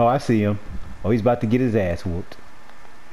Oh, I see him. Oh, he's about to get his ass whooped.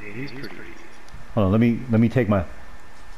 Yeah, he's pretty easy. Hold on, let me let me take my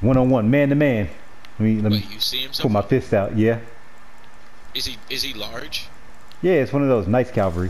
one on one, man to man. Let me let me Wait, you see him? put my somewhere? fist out. Yeah, Is he is he large? yeah, it's one of those nice cavalry.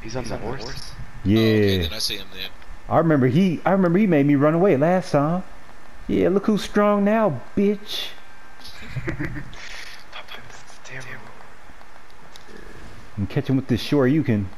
He's on the horse. Yeah, Oh, okay, then I see him then. I remember he I remember he made me run away last time. Yeah, look who's strong now, bitch. Damn. I'm catching with this shore you can.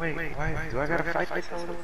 Wait, wait, why? Do I gotta fight this one?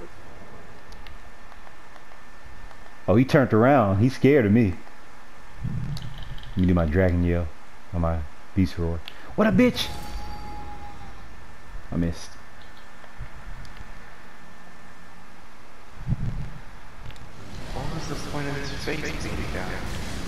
Oh, he turned around. He's scared of me. Let me do my dragon yell on my beast roar. What a bitch! I missed. What was the point of his face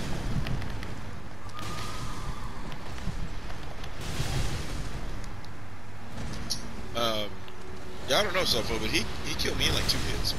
yeah, I don't know Sofo, but he he killed me in like two hits.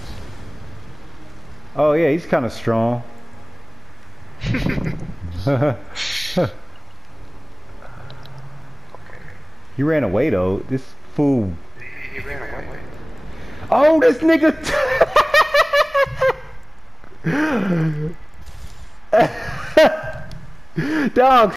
Oh yeah, he's kind of strong. he ran away though. This fool. He ran away. Oh, this nigga. Dog.